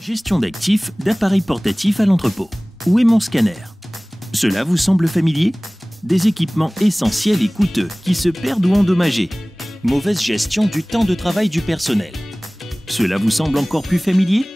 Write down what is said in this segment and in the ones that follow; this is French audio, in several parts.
Gestion d'actifs d'appareils portatifs à l'entrepôt. Où est mon scanner? Cela vous semble familier? Des équipements essentiels et coûteux qui se perdent ou endommagés. Mauvaise gestion du temps de travail du personnel. Cela vous semble encore plus familier?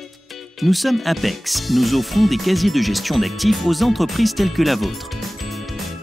Nous sommes Apex. Nous offrons des casiers de gestion d'actifs aux entreprises telles que la vôtre.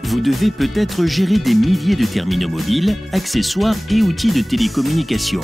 Vous devez peut-être gérer des milliers de terminaux mobiles, accessoires et outils de télécommunication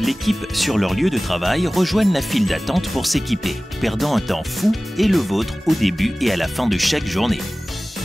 l'équipe sur leur lieu de travail rejoignent la file d'attente pour s'équiper, perdant un temps fou et le vôtre au début et à la fin de chaque journée.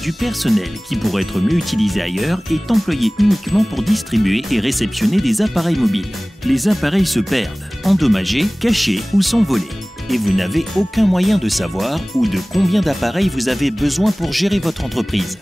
Du personnel qui pourrait être mieux utilisé ailleurs est employé uniquement pour distribuer et réceptionner des appareils mobiles. Les appareils se perdent, endommagés, cachés ou sont volés. Et vous n'avez aucun moyen de savoir ou de combien d'appareils vous avez besoin pour gérer votre entreprise.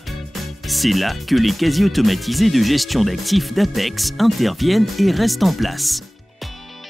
C'est là que les quasi automatisés de gestion d'actifs d'Apex interviennent et restent en place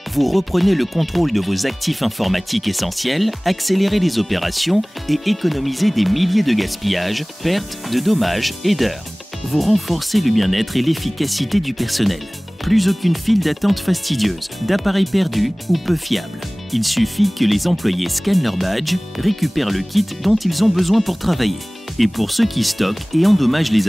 vous reprenez le contrôle de vos actifs informatiques essentiels, accélérez les opérations et économisez des milliers de gaspillages, pertes, de dommages et d'heures. Vous renforcez le bien-être et l'efficacité du personnel. Plus aucune file d'attente fastidieuse, d'appareils perdus ou peu fiables. Il suffit que les employés scannent leur badge, récupèrent le kit dont ils ont besoin pour travailler. Et pour ceux qui stockent et endommagent les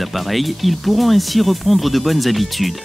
appareils, ils pourront ainsi reprendre de bonnes habitudes,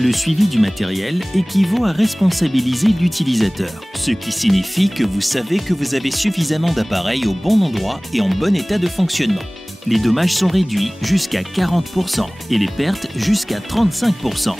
le suivi du matériel équivaut à responsabiliser l'utilisateur, ce qui signifie que vous savez que vous avez suffisamment d'appareils au bon endroit et en bon état de fonctionnement. Les dommages sont réduits jusqu'à 40% et les pertes jusqu'à 35%.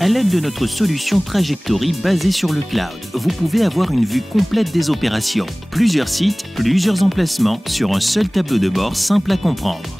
À l'aide de notre solution Trajectory basée sur le cloud, vous pouvez avoir une vue complète des opérations, plusieurs sites, plusieurs emplacements sur un seul tableau de bord simple à comprendre.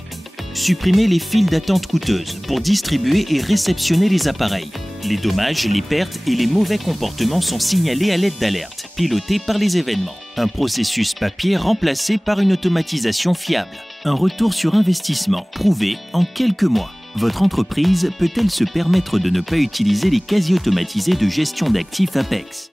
Supprimer les files d'attente coûteuses pour distribuer et réceptionner les appareils. Les dommages, les pertes et les mauvais comportements sont signalés à l'aide d'alertes, pilotées par les événements. Un processus papier remplacé par une automatisation fiable. Un retour sur investissement prouvé en quelques mois. Votre entreprise peut-elle se permettre de ne pas utiliser les quasi-automatisés de gestion d'actifs Apex?